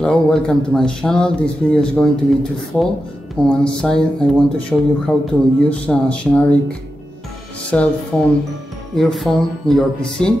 Hello, welcome to my channel. This video is going to be twofold. On one side, I want to show you how to use a generic cell phone earphone in your PC.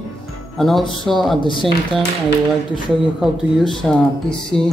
And also at the same time, I would like to show you how to use a PC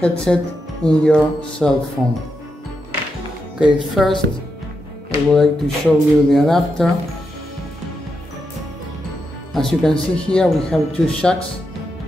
headset in your cell phone. Okay, first, I would like to show you the adapter. As you can see here, we have two jacks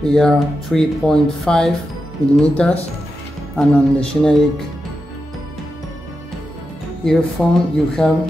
they are 3.5 millimeters and on the generic earphone you have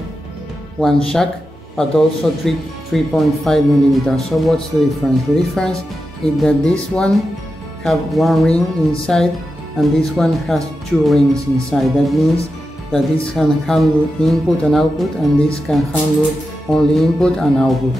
one jack but also 3 3.5 millimeters. So what's the difference? The difference is that this one have one ring inside and this one has two rings inside. That means that this can handle input and output and this can handle only input and output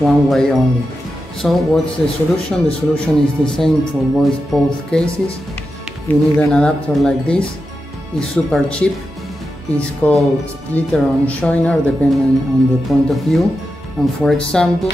one way only so what's the solution? The solution is the same for both, cases. You need an adapter like this. It's super cheap. It's called splitter or joiner depending on the point of view. And for example,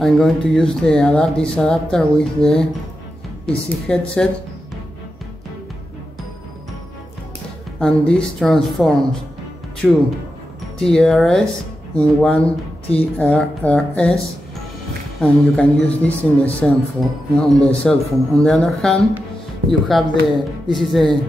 I'm going to use the this adapter with the PC headset and this transforms two TRS in one TRRS and you can use this in the cell phone on the cell phone. On the other hand you have the this is the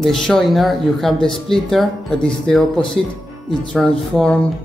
the joiner you have the splitter that is the opposite. It transforms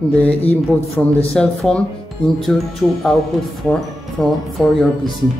the input from the cell phone into two output for, for, for your PC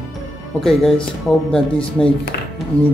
okay guys hope that this make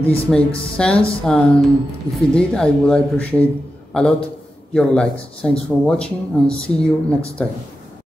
this makes sense and if it did I would appreciate a lot your likes. Thanks for watching and see you next time